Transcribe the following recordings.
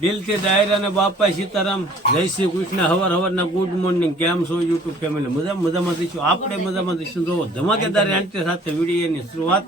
દિલથી ડાયરા અને બાપા સીતારામ, જય શ્રી કૃષ્ણ, હવાર હવારના ગુડ મોર્નિંગ કેમ છો યુટ્યુબ ફેમિલી મજા મજામાં દઈશું આપણે મજામાં દઈશું જો ધમાકેદાર એન્ટ્રી સાથે વિડીયોની શરૂઆત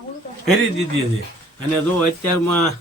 કરી દીધી છે. અને જો અત્યારમાં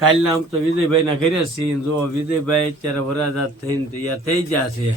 કાલના આમ તો વિજયભાઈના ઘરે છીએ. જો વિજયભાઈ અત્યારે વરાજા થઈને તૈયાર થઈ ગયા છે.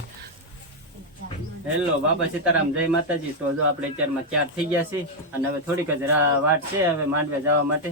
હેલો બાબા સીતારામ, જય માતાજી. તો જો આપણે અત્યારમાં ચાર થઈ ગયા છે અને હવે થોડીક જ વાટ છે. હવે માંડવે જવા માટે.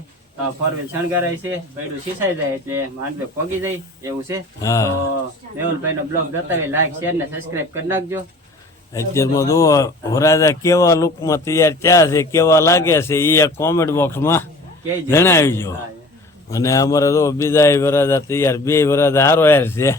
ફોર વ્હીલ શણગારાય છે પૈડું શીસાઈ જાય એટલે માંડવે પોગી જાય એવું છે. તો મેહુલભાઈ નો બ્લોગ હોય લાઈક શેર ને સબસ્ક્રાઇબ કરી નાખજો. અત્યારમાં જુઓ વરાજા કેવા લુકમાં તૈયાર થયા છે કેવા લાગે છે એ કોમેન્ટ બોક્સમાં. જણાવજો. અને અમારે જો બીજા વરાજા તૈયાર બે વરાજા હારો હાર છે.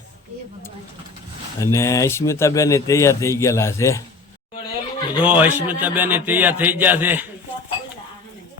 અને અસ્મિતાબેન તૈયાર થઈ ગયેલા છે. જો અસ્મિતાબેન તૈયાર થઈ ગયા છે.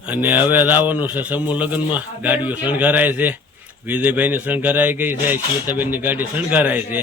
અને હવે આવવાનું છે સમૂહ લગ્નમાં. ગાડીઓ શણગારાય છે. વિજયભાઈની શણગારાઈ ગઈ છે. અશ્મિતાબેનની ગાડી શણગારાય છે.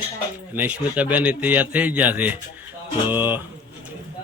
અને અસ્મિતાબેન તૈયાર થઈ ગયા છે. તો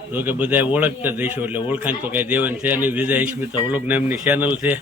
જો કે બધા ઓળખતા જઈશું એટલે ઓળખાણ તો કાંઈ દેવાની છે નહીં. વિજય અસ્મિતા ઓલોક નામની ચેનલ છે.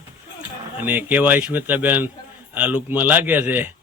અને કેવા અસ્મિતાબેન આ લુકમાં લાગે છે.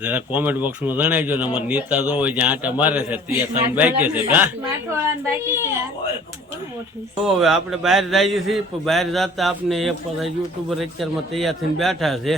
જરા કોમેન્ટ બોક્સમાં જણાવજો ને અમારે નેતા જો હોય જ્યાં આટા મારે છે ત્યાં થઈને બાકી છે કા? તો હવે આપણે બહાર જઈએ છીએ પણ બહાર જતા આપણે એક પાછા યુટ્યુબર અત્યારમાં તૈયાર થઈને બેઠા છે.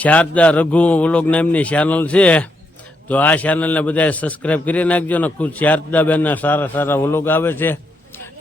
શારદા રઘુ વ્લોગ નામની ચેનલ છે. તો આ ચેનલને બધા સબસ્ક્રાઇબ કરી નાખજો ને ખુદ શારદાબેનના સારા સારા વ્લોગ આવે છે.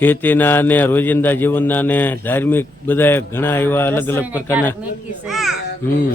ખેતીના અને રોજિંદા જીવનના અને ધાર્મિક બધા ઘણા એવા અલગ અલગ પ્રકારના હમ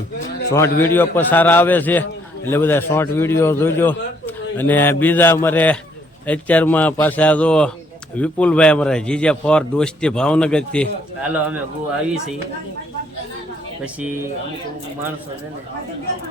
શોર્ટ વીડિયો પણ સારા આવે છે. એટલે બધા શોર્ટ વીડિયો જોજો. અને બીજા અમારે અત્યારમાં પાછા જો વિપુલભાઈ અમારે જીજા ફોર દોસ્તી ભાવનગરથી. હાલો અમે બહુ આવી છીએ. પછી અમુક અમુક માણસો છે ને.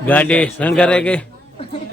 ગાડી શણગારાઈ ગઈ?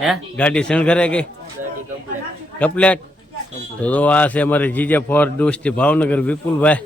હે? ગાડી શણગારાઈ ગઈ? કપલેટ તો તો આ છે અમારે જીજે ફોર દોસ્તી ભાવનગર વિપુલભાઈ.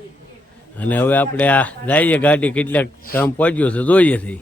અને હવે આપણે આ જઈએ ગાડી કેટલાક કામ પહોંચ્યું છે જોઈએ છે.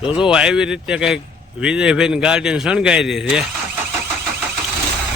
તો જો આવી રીતે કંઈક વિજયભાઈની ગાડીને શણગારી છે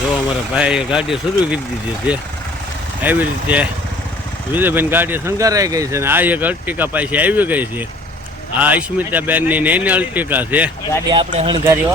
જો અમારા ભાઈએ ગાડી શરૂ કરી દીધી છે. આવી રીતે વિજયભાઈની ગાડી શણગારાઈ ગઈ છે અને આ એક અર્ટિકા પાછી આવી ગઈ છે. આ અસ્મિતાબેનની ની એની અર્ટિકા છે. ગાડી આપણે શણગારી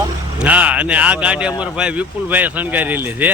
હા. અને આ ગાડી અમારા ભાઈ વિપુલભાઈ શણગારેલી છે.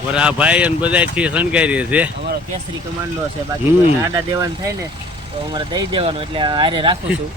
અમારા આ ભાઈ અને બધાથી શણગારીએ છે અમારો કેસરી કમાન્ડો છે બાકી આડા દેવાનું થાય ને તો અમારે દઈ દેવાનું એટલે આરે રાખું છું.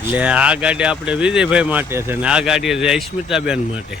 એટલે આ ગાડી આપણે વિજયભાઈ માટે છે ને આ ગાડી છે અસ્મિતાબેન માટે.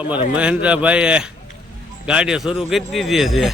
અમારા મહેન્દ્રભાઈએ ગાડી શરૂ કરી દીધી છે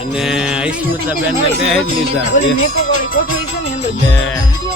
અને અસ્મિતાબેનને બેહી લીધા છે. એટલે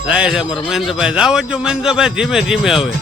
જાય છે અમારો મહેન્દ્રભાઈ. જાઓ જ જો મહેન્દ્રભાઈ ધીમે ધીમે હવે.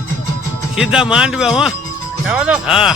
સીધા માંડવે હો. હા.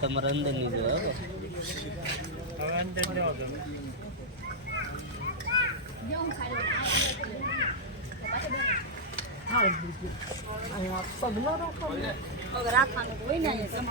તમારે અંદર ની જો પગ રાખવાનું હોય ને અહીંયા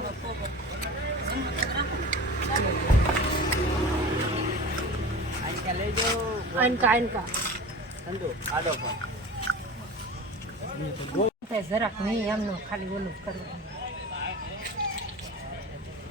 જરાક નહીં એમનો ખાલી ઓલું કરવું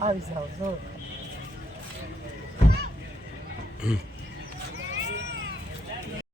આવી જાઓ જો.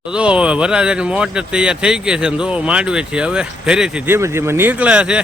તો હવે વરાજાની મોટર તૈયાર થઈ ગઈ છે ને જો માંડવે છે. હવે ઘરેથી ધીમે ધીમે નીકળ્યા છે.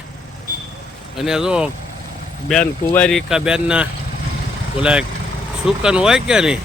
અને જો બેન કુંવારિકા બેનના ઓલા સુકન હોય કે નહીં?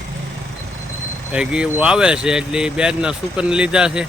કંઈક એવું આવે છે એટલે એ બેનના સુકન લીધા છે.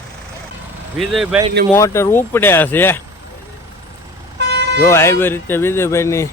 વિજયભાઈની મોટર ઉપડ્યા છે. જો આવી રીતે વિજયભાઈની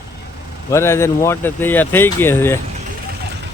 વરાજન મોટર તૈયાર થઈ ગઈ છે.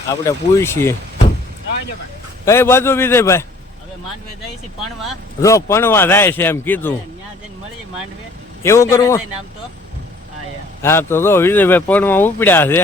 આપણે પૂછીએ. કઈ બાજુ વિજયભાઈ? જો પણવા થાય છે એમ કીધું. એવું કરવું? હા તો જો વિજયભાઈ પણમાં ઉપડ્યા છે.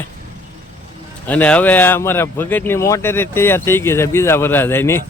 અને હવે અમારા ભગતની મોટરે તૈયાર થઈ ગઈ છે બીજા વરાજાની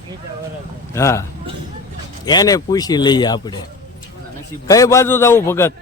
હા. એને પૂછી લઈએ આપણે. કઈ બાજુ જવું ભગત?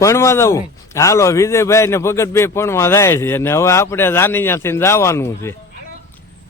પણમાં જવું? હાલો વિજયભાઈ ને ભગતભાઈ પણમાં જાય છે. અને હવે આપણે જાની ત્યાંથી જવાનું છે.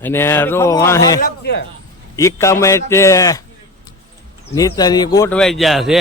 અને જો વાહે એકામાં તે નીતાની ગોઠવાઈ ગયા છે.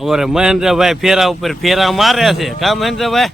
અમારે મહેન્દ્રભાઈ ફેરા ઉપર ફેરા મારે છે. કા મહેન્દ્રભાઈ?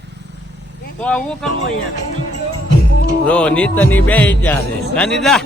જો નીતાની બે ગયા છે. કાનીદા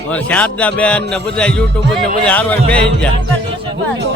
અમારે શારદા બેન ને બધા યુટ્યુબ ને બધા હારવાર બે ગયા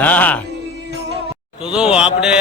હા તો જો આપણે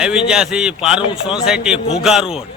આવી ગયા છીએ પારુલ સોસાયટી ઘોઘા રોડ.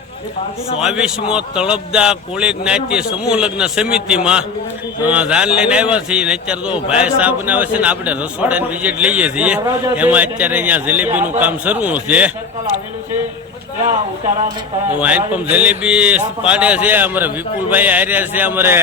ચોવીસમો તળપદા કોળી જ્ઞાતિ સમૂહ લગ્ન સમિતિમાં ધાન લઈને આવ્યા છીએ. ને અત્યારે તો ભાઈ સાહેબ આવે છે ને આપણે રસોડાની વિઝિટ લઈએ છીએ. એમાં અત્યારે અહીંયા જલેબીનું કામ શરૂ છે. તો આઈન જલેબી પાડે છે અમારે વિપુલભાઈ હાર્યા છે અમારે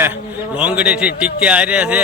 લોંગડીથી ટીકે હાર્યા છે.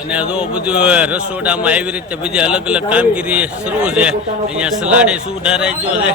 અને જો બધું રસોડામાં એવી રીતે બધી અલગ અલગ કામગીરી શરૂ છે. અહીંયા સલાડે શું ઠરાઈ ગયો છે.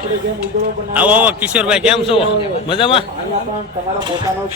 આવો આવો કિશોરભાઈ કેમ છો? મજામાં?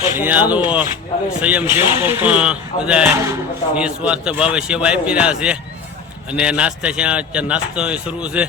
અહીંયા તો સંયમ સેવકો પણ બધા નિસ્વાર્થ ભાવે સેવા આપી રહ્યા છે. અને નાસ્તા છે અત્યારે નાસ્તો શરૂ છે.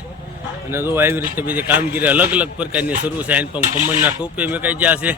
અને જો આવી રીતે બધી કામગીરી અલગ અલગ પ્રકારની શરૂ છે હેન્ડપંપ ખમણના ટોપે મેકાઈ ગયા છે.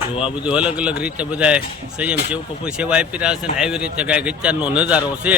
તો આ બધું અલગ અલગ રીતે બધા સંયમ સેવકો પણ સેવા આપી રહ્યા છે ને આવી રીતે કાંઈક અત્યારનો નજારો છે.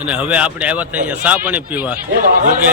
અને હવે આપણે આવ્યા હતા અહીંયા સા પાણી પીવા. જોકે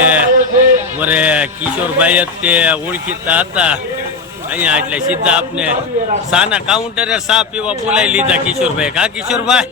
અમારે કિશોરભાઈ જ તે ઓળખીતા હતા. અહીંયા એટલે સીધા આપને સાના કાઉન્ટરે સા પીવા બોલાવી લીધા કિશોરભાઈ. કા કિશોરભાઈ?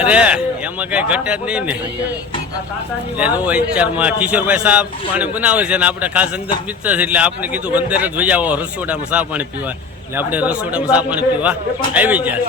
અરે એમાં કઈ ઘટે જ નહીં ને. એટલે અત્યારમાં કિશોરભાઈ સા પાણી બનાવે છે ને આપણે ખાસ અંદર મિત્ર છે એટલે આપણે કીધું અંદર જ વહી આવો રસોડામાં સાફ પાણી પીવા. એટલે આપણે રસોડામાં સાફ પાણી પીવા આવી જાય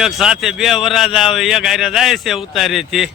એક સાથે બે વરાજ આવે એક હારે જાય છે ઉતારેથી.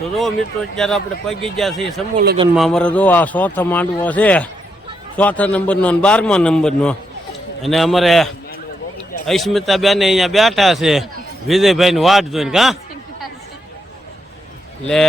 તો જો મિત્રો, અત્યારે આપણે પગી ગયા છીએ સમૂહ લગ્નમાં. અમારે જો આ ચોથા માંડવો છે. ચોથા નંબરનો અને બારમા નંબરનો. અને અમારે અસ્મિતાબેન અહીંયા બેઠા છે. વિજયભાઈની વાટ જોઈને કા એટલે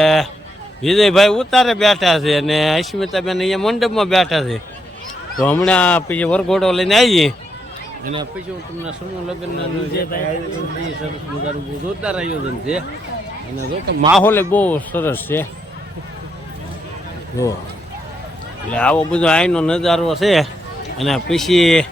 વિજયભાઈ ઉતારે બેઠા છે અને અસ્મિતાબેન અહીંયા મંડપમાં બેઠા છે. તો હમણાં પછી વરઘોડો લઈને આવીએ. અને પછી હું તમને સમૂહ લગ્નના જોરદાર આયોજન છે. અને જો કે માહોલ બહુ સરસ છે. જો. એટલે આવો બધો આઈનો નજારો છે. અને પછી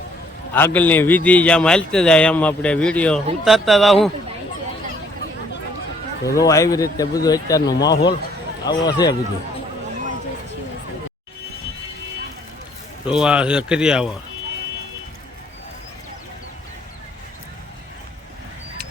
આગળની વિધિ જેમ હાલતી જાય એમ આપણે વીડિયો ઉતારતા રહું તો જો આવી રીતે બધું અત્યારનો માહોલ આવો છે બધું. તો કરી આવો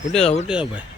ઉઠે ઉઠે ભાઈ.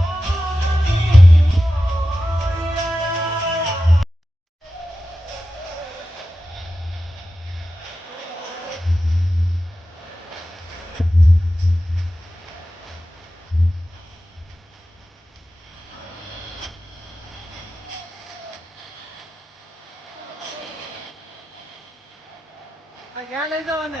ક્યાં લઈ જવાને?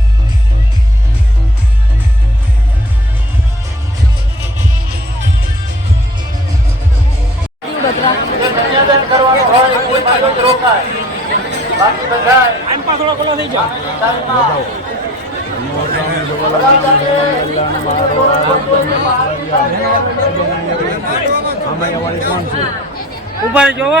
ઊભા જોવો.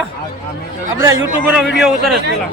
આપણે યુટ્યુબરનો વીડિયો ઉતરે છે પેલા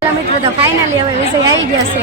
પેલા મિત્રો તો ફાઇનલી હવે વિષય આવી ગયા છે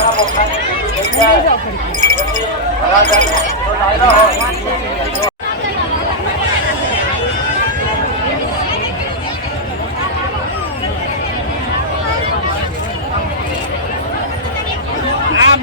આ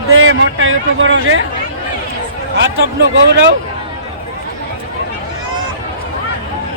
બે મોટા યુટ્યુબરો છે. હાથપનું ગૌરવ.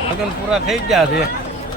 લગ્ન પૂરા થઈ ગયા છે.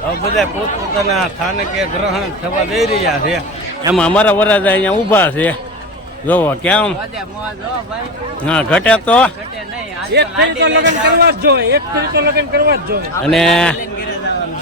હવે બધા પોતપોતાના સ્થાનકે ગ્રહણ થવા જઈ રહ્યા છે. એમાં અમારા વરાજા અહીંયા ઊભા છે. જોવો કેમ? હા ઘટે તો. એક ફેરી તો લગ્ન કરવા જ જોઈએ એક ફેરી તો લગ્ન કરવા જ જોઈએ. અને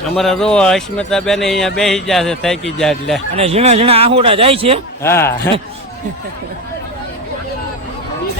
અમારા જો અસ્મિતા બેન અહીંયા બેસી ગયા છે થાકી ગયા એટલે. અને ઝીણા ઝીણા આહુડા જાય છે. હા.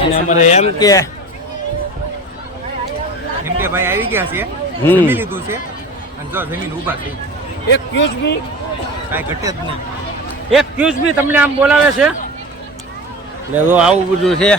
અને અમારે એમ કે એમ કે ભાઈ આવી ગયા છે હમ. જમી લીધું છે અને જો જમીન ઊભા થઈ એક ક્યુઝ બી કાંઈ ઘટે જ નહીં. એક ક્યુઝ બી તમને આમ બોલાવે છે. એટલે જો આવું બધું છે.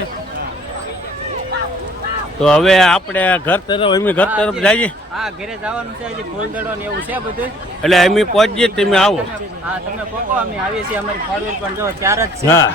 તો હવે આપણે ઘર તરફ અમે ઘર તરફ જઈએ. હા ઘરે જવાનું છે હજી ફૂલ દડો ને એવું છે બધું. એટલે અમે પહોંચીએ તમે આવો. હા તમે અમે આવીએ છીએ અમારી ફોર પણ જો ત્યાર જ છે. હા.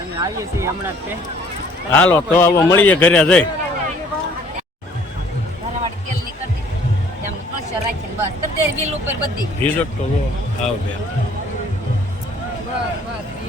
અમે આવીએ છીએ હમણાં જ હાલો તો હવે મળીએ ઘરે જઈ. એમ રિઝલ્ટ તો જો આવ. બે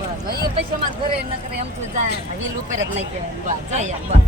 એ પછી અમારા ઘરે ન કરે એમ તો જાય ઉપર જ નહીં દેવાનું. બસ. જાય બસ.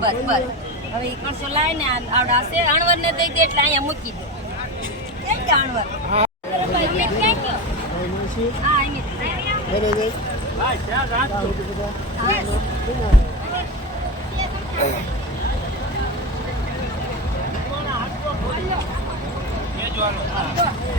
બસ બસ. હવે એ કણસો લાય ને આવડે હશે અણવર ને દઈ દે એટલે અહીંયા મૂકી દે. કેમ કે અણવર.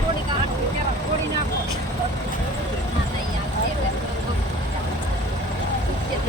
થોડીક થોડી નાખો